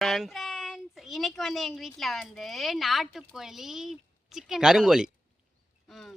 இன்னைக்கு வந்து எங்க வீட்ல வந்து நாட்டுக்கோழி சிக்கன் கருங்கோழி.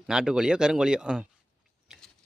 நாட்டுக்கோழியோ கருங்கோழியோ?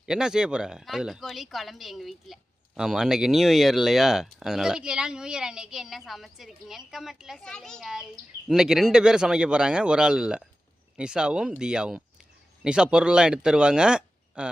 என்ன செய்ய போகிற அதில்? நாட்டுக்கோழி குழம்பு எங்க வீட்ல. ஆமாம் அன்னைக்கு நியூ இயர் இல்லையா? அதனால். வீட்ல எல்லாம் நியூ இயர் அன்னைக்கு என்ன சமைச்சிருக்கீங்கன்னு கமெண்ட்ல சொல்லுங்க. இன்னைக்கு ரெண்டு பேரும் சமைக்க போகிறாங்க ஒரு ஆள் இல்லை. நிஷாவும் தியாவும். நிஷா பொருள்லாம் எடுத்து தருவாங்க ஆ,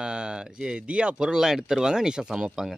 சி- தியா பொருள்லாம் எடுத்து தருவாங்க நிஷா சமைப்பாங்க.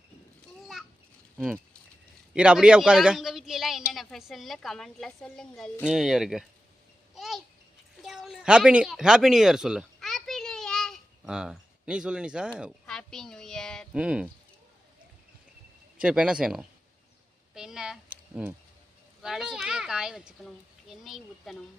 ம். இரு அப்படியே எல்லாம் உங்க வீட்ல எல்லாம் என்னென்ன ஸ்பெஷல்னு கமெண்ட்ல சொல்லுங்கள். நியூ இயருக்கு happy new happy new year சொல்லு. ஆ நீ சொல்லு நிஷா ஹாப்பி நியூ இயர் ம். சரி இப்போ என்ன செய்யணும்? என்ன? ம். வடை காய வச்சுக்கணும். எண்ணெய் ஊத்தணும்.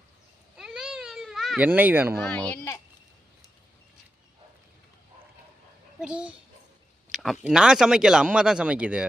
எண்ணெய் வேணுமா? நான் சமைக்கல அம்மா தான் சமைக்குது.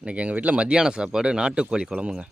இன்னைக்கு எங்கள் வீட்டில் மத்தியான சாப்பாடு நாட்டுக்கோழி குழம்புங்க.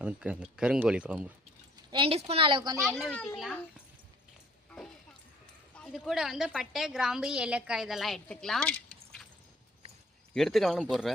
அதுக்கு அந்த கருங்கோழி குழம்பு. ரெண்டு ஸ்பூன் அளவுக்கு வந்து எண்ணெய் ஊற்றிக்கலாம் இது கூட வந்து பட்டை கிராம்பு ஏலக்காய் இதெல்லாம் எடுத்துக்கலாம். எடுத்துக்கலாம்னு போடுற.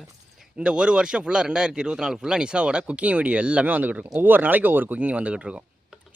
இந்த ஒரு வருஷம் ஃபுல்லாக ரெண்டாயிரத்தி இருபத்தி நாலு ஃபுல்லாக நிஷாவோட குக்கிங் வீடியோ எல்லாமே வந்துகிட்டு இருக்கும். ஒவ்வொரு நாளைக்கு ஒவ்வொரு குக்கிங் வந்துகிட்டு இருக்கும்.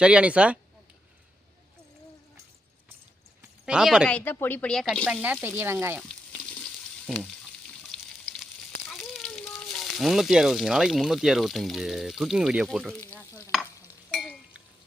சரியா நிஷா? பெரிய. வெங்காயத்தை பொடி பொடியாக கட் பண்ண பெரிய வெங்காயம். ம். முந்நூற்றி அறுபத்தஞ்சு நாளைக்கு முந்நூற்றி அறுபத்தஞ்சு குக்கிங் வீடியோ போட்டுரு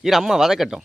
இரு அம்மா வதக்கட்டும்.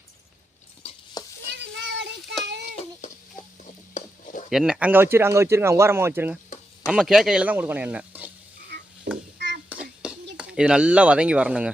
எண்ணெய் அங்கே வச்சிரு அங்கே வச்சிருங்க ஓரமாக வச்சிருங்க. அம்மா கேக்கையில் தான் கொடுக்கணும் எண்ணெய். இது நல்லா வதங்கி வரணுங்க.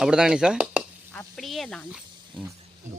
அப்படிதானே சார் அப்படியே தான்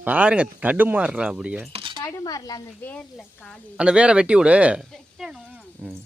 பாருங்க தடுமாறுறா அப்படியே. தடுமாறல அந்த வேர்ல காலு அந்த வேற வெட்டி விடு. வெட்டணும் ம்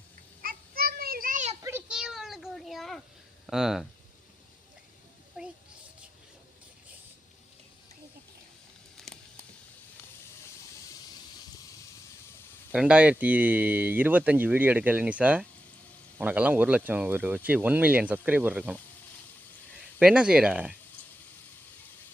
ஆ. ரெண்டாயிரத்தி இருபத்தஞ்சி வீடியோ எடுக்கல நிசா உனக்கெல்லாம் ஒரு லட்சம் ஒரு வச்சு ஒன் மில்லியன் சப்ஸ்கிரைபர் இருக்கணும். இப்போ என்ன செய்கிற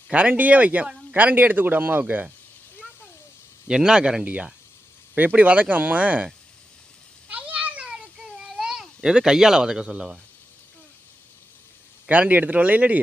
கரண்டியே வைக்க கரண்டி எடுத்து கொடு அம்மாவுக்கு. என்ன கரண்டியா? இப்போ எப்படி வதக்கும் அம்மா? எது கையால் வதக்க சொல்லவா? கரண்டி எடுத்துகிட்டு வரல இல்லடி?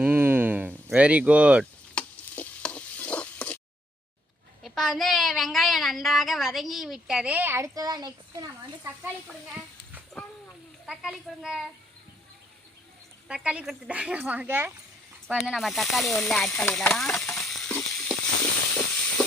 ம் வெரி குட் இப்போ வந்து வெங்காயம் நன்றாக வதங்கி விட்டது. அடுத்ததா நெக்ஸ்ட் நம்ம வந்து தக்காளி கொடுங்க. தக்காளி கொடுங்க. தக்காளி கொடுத்துட்டாங்க வாங்க இப்போ வந்து நம்ம தக்காளி உள்ள ஆட் பண்ணிடலாம்.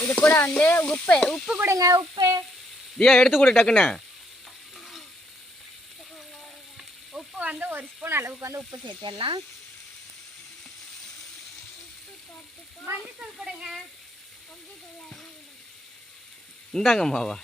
இது கூட வந்து உப்பு. உப்பு கொடுங்க உப்பு. தியா எடுத்து கொடு டக்குன்னு உப்பு வந்து ஒரு ஸ்பூன் அளவுக்கு வந்து உப்பு சேர்த்துடலாம். மஞ்சத்தூள் கொடுங்க. இந்தாங்கம்மாவா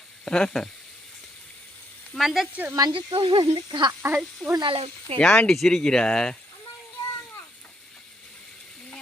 மஞ்சத்தூ மஞ்சத்தூள் வந்து கால் ஸ்பூன் அளவுக்கு ஏன்டி சிரிக்கிற?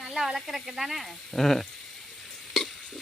நல்லா வளர்க்குறக்கு தானே?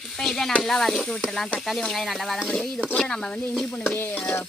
இப்போ இதை நல்லா வதக்கி விட்டுறலாம் தக்காளி வெங்காயம் நல்லா வதங்கட்டும். இது கூட நம்ம வந்து இஞ்சி பூண்டு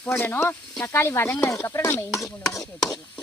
போடணும். தக்காளி வதங்கினதுக்கப்புறம் நம்ம இஞ்சி பூண்டு வந்து சேர்த்துக்கலாம்.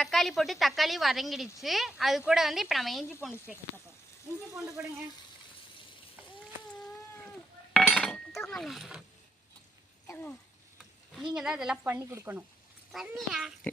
தக்காளி போட்டு தக்காளி வதங்கிடுச்சு. அது கூட வந்து இப்போ நம்ம இஞ்சி பூண்டு சேர்க்க போகிறோம் இஞ்சி பூண்டு கொடுங்க நீங்கள் தான் இதெல்லாம் பண்ணி கொடுக்கணும்.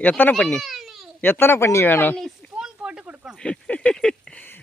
எத்தனை பண்ணி? எத்தனை பண்ணி வேணும்? ஸ்பூன் போட்டு கொடுக்கணும்.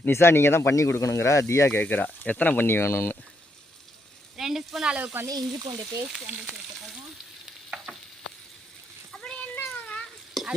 நிஷா நீங்கள் தான் பண்ணி கொடுக்கணுங்கிறா. தியா கேட்குறா எத்தனை பண்ணி வேணும்னு? ரெண்டு ஸ்பூன் அளவுக்கு வந்து இஞ்சி பூண்டு பேஸ்ட் வந்து சேர்த்துக்கணும்.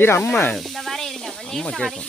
இரு அம்மா. அம்மா கேட்கும்.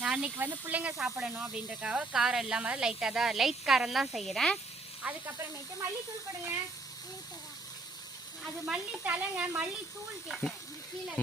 நான் இன்னைக்கு வந்து பிள்ளைங்க சாப்பிடணும் அப்படின்றக்காக காரம் இல்லாமல் லைட்டாக தான் லைட் காரம் தான் செய்கிறேன் அதுக்கப்புறமேட்டு மல்லித்தூள் கொடுங்க அது மல்லி தலைங்க மல்லி தூள்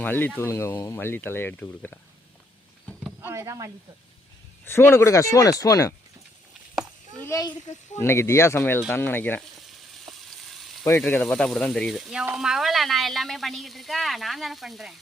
மல்லி மல்லி தலையை எடுத்து கொடுக்குறா. அதுதான் மல்லித்தூள். ஸ்பூனு கொடுங்க ஸ்பூனு ஸ்பூன். இன்னைக்கு தியா சமையல் தான் நினைக்கிறேன். போயிட்டு இருக்கதை பார்த்தா அப்படி தான் தெரியுது. என் மவளை நான் எல்லாமே பண்ணிக்கிட்டு இருக்கா? நான் தானே பண்ணுறேன்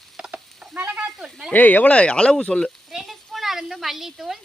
மிளகாத்தூள் மிளகா ஏய் எவ்வளோ அளவு சொல்லு. ரெண்டு ஸ்பூன் அருந்து மல்லித்தூள்.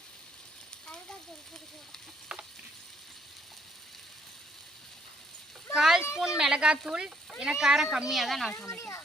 கால் ஸ்பூன் மிளகாத்தூள். எனக்கு காரம் கம்மியாக தான் நான் சமைக்கிறேன்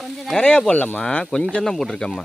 கொஞ்சம் நிறையா போடலம்மா கொஞ்சம் தான் போட்டிருக்கேம்மா.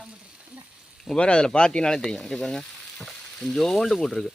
பாரு அதில் பார்த்தீங்கனாலே தெரியும். இங்கே பாருங்க. கொஞ்சோண்டு போட்டிருக்கு.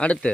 அடுத்து.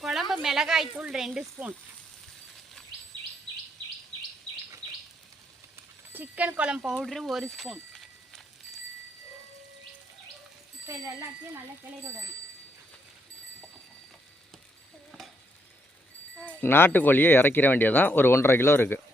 குழம்பு மிளகாய் தூள் ரெண்டு ஸ்பூன். சிக்கன் குழம்பு பவுட்ரு ஒரு ஸ்பூன். இப்போ இது எல்லாத்தையும் நல்லா கிளறி விடணும். நாட்டுக்கோழியை இறக்கிற வேண்டியதான் ஒரு ஒன்றரை கிலோ இருக்குது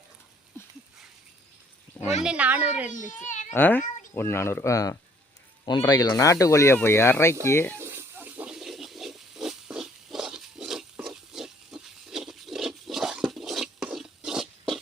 ஒன்று நானூறு இருந்துச்சு. ஆ? ஒரு நானூறு. ஆ. ஒன்றரை கிலோ. நாட்டுக்கோழியை போய் இறக்கி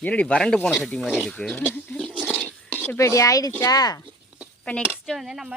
என்னடி வறண்டு போன சட்டி மாதிரி இருக்கு? இப்போ இப்படி ஆயிடுச்சா? இப்போ நெக்ஸ்ட்டு வந்து நம்ம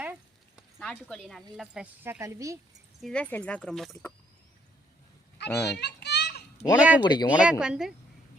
நாட்டுக்கோழி நல்லா ஃப்ரெஷ்ஷாக கழுவி இதுதான் செல்வாக்கு ரொம்ப பிடிக்கும். உனக்கும் பிடிக்கும் உனக்கும். வந்து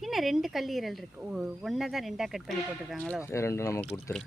இன்னும் ரெண்டு கல்லீரல் இருக்கு. ஒன்றை தான் ரெண்டாக கட் பண்ணி போட்டிருக்காங்களோ? சரி, ரெண்டும் நம்ம கொடுத்துரு.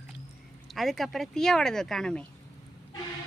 அதுக்கப்புறம் தியாவோடது காணுமே.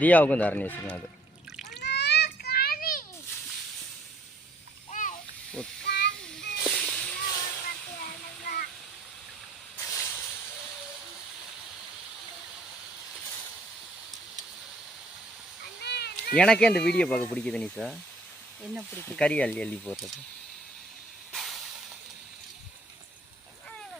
தியாவுக்கும் தரணி அது. எனக்கே இந்த வீடியோ பார்க்க பிடிக்குது நிஷா என்ன பிடிக்கும் கறி அள்ளி அள்ளி போடுறது.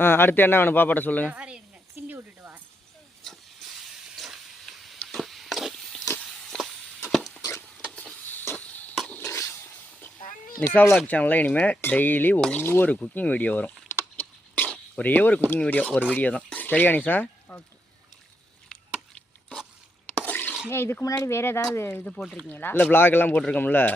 ஆ அடுத்து என்ன வேணும்? பாப்பாட்ட சொல்லுங்க. கிண்டி விட்டுட்டு வா. நிஷா vlog சேனலில் இனிமேல் டெய்லி ஒவ்வொரு குக்கிங் வீடியோ வரும். ஒரே ஒரு குக்கிங் வீடியோ ஒரு வீடியோ தான். சரியா நிஷா ஓகே ஏன் இதுக்கு முன்னாடி வேற ஏதாவது இது போட்டிருக்கீங்களா? இல்லை vlog எல்லாம் போட்டிருக்கோம்ல.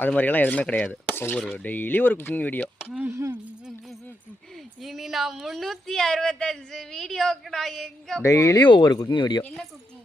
அது மாதிரியெல்லாம் எதுவுமே கிடையாது. ஒவ்வொரு டெய்லி ஒரு குக்கிங் வீடியோ இனி நான் முந்நூற்றி அறுபத்தஞ்சு வீடியோக்கு நான் எங்க டெய்லி ஒவ்வொரு குக்கிங் வீடியோ என்ன குக்கிங்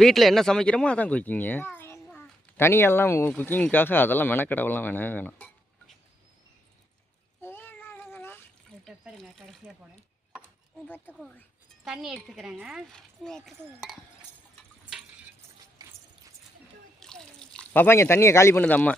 வீட்டில் என்ன சமைக்கிறோமோ அதான் குக்கிங்கு தனியெல்லாம் குக்கிங்க்காக அதெல்லாம் மெனக்கடவெல்லாம் வேணவே வேணாம். பெப்பருங்க கடைசியாக போனேன் தண்ணி எடுத்துக்கிறேங்க. பாப்பா இங்கே தண்ணியை காலி பண்ணுது அம்மா.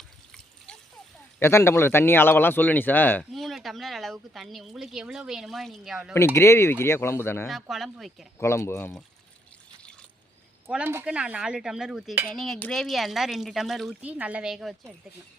எத்தனை டம்ளர் தண்ணி அளவெல்லாம் சொல்லு நீ சார். மூணு டம்ளர் அளவுக்கு தண்ணி. உங்களுக்கு எவ்வளோ வேணுமோ நீங்கள் அவ்வளோ நீ கிரேவி வைக்கிறியா? குழம்பு தானே? நான் குழம்பு வைக்கிறேன். குழம்பு ஆமாம் குழம்புக்கு நான் நாலு டம்ளர் ஊற்றிருக்கேன் நீங்கள் கிரேவியாக இருந்தால் ரெண்டு டம்ளர் ஊற்றி நல்லா வேக வச்சு எடுத்துக்கலாம்.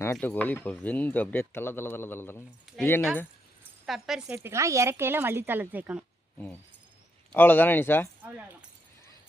நாட்டுக்கோழி இப்போ வெந்து அப்படியே தள்ள தள்ள தள்ள தள்ள தள்ளணும் இது என்னது? பெப்பர் சேர்த்துக்கலாம். இறக்கையில் மல்லித்தலை சேர்க்கணும். ம். அவ்வளோதானே நீ சார்? அவ்வளோதான்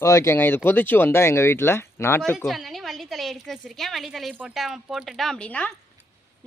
ஓகேங்க இது கொதிச்சு வந்தால் எங்கள் வீட்டில் நாட்டுக்கோ மல்லித்தலை எடுத்து வச்சிருக்கேன். மல்லித்தலையை போட்டா போட்டுட்டோம் அப்படின்னா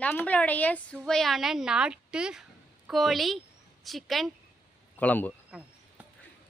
நம்மளுடைய சுவையான நாட்டு கோழி சிக்கன் குழம்பு.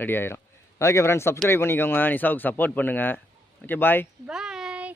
ரெடி ஆயிரும். ஓகே ஃப்ரெண்ட்ஸ் சப்ஸ்கிரைப் பண்ணிக்கோங்க. நிஷாவுக்கு சப்போர்ட் பண்ணுங்கள் ஓகே பாய் பாய்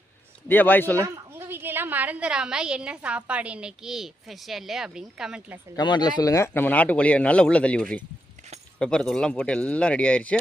தியா பாய் சொல்லு. உங்க வீட்ல எல்லாம் மறந்துடாம என்ன சாப்பாடு இன்னைக்கு ஸ்பெஷல் அப்படின்னு கமெண்ட்ல சொல்லுங்க. கமெண்ட்டில் சொல்லுங்கள் நம்ம நாட்டுக்கோழியை நல்லா உள்ளே தள்ளி விட்றி. பெப்பர் தூள்லாம் போட்டு எல்லாம் ரெடி ஆயிடுச்சு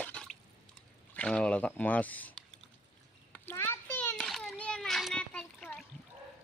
அவ்வளோதான் மாஸ்.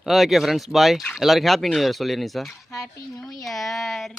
ஓகே ஃப்ரெண்ட்ஸ் பாய் எல்லாருக்கும் ஹாப்பி நியூ இயர் சொல்லிடுங்க sir happy new year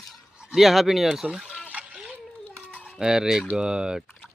Diya happy new year சொல்லு. Very good